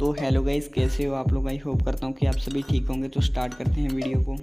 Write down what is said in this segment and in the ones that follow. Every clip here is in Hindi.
तो हेलो गाइस कैसे हो आप लोग? आई होप करता हूँ कि आप सभी ठीक होंगे तो स्टार्ट करते हैं वीडियो को।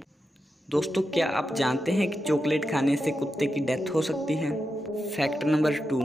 दोस्तों, क्या आप जानते हैं कि चॉकलेट खाने से कुत्ते की डेथ हो सकती है? फैक्ट नंबर टू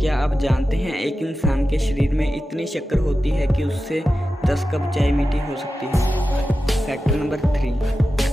क्या आप जानते हैं एक इंसान के शरीर में इतनी शक्कर होती है कि उससे दस कप चाय मीठी हो सकती है? फैक्ट नंबर थ्री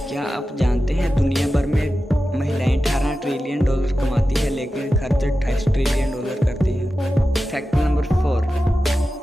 क्या आप जानते हैं दुनिया भर में महिलाएँ अठारह ट्रिलियन डॉलर कमाती है, लेकिन खर्च अट्ठाईस ट्रिलियन डॉलर करती है? फैक्ट नंबर फोर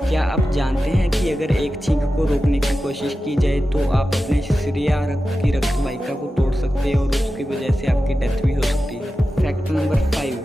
क्या आप जानते हैं कि अगर एक छींक को रोकने की कोशिश की जाए तो आप अपने शरीर रक्त की रक्त वाहिका को तोड़ सकते हैं और उसकी वजह से आपकी डेथ भी हो सकती है। फैक्ट नंबर फाइव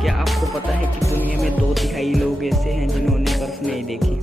क्या आपको पता है कि दुनिया में दो तिहाई लोग ऐसे हैं जिन्होंने बर्फ़ नहीं देखी?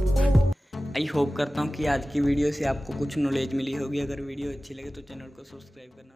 आई होप करता हूँ कि आज की वीडियो से आपको कुछ नॉलेज मिली होगी। अगर वीडियो अच्छी लगे तो चैनल को सब्सक्राइब करना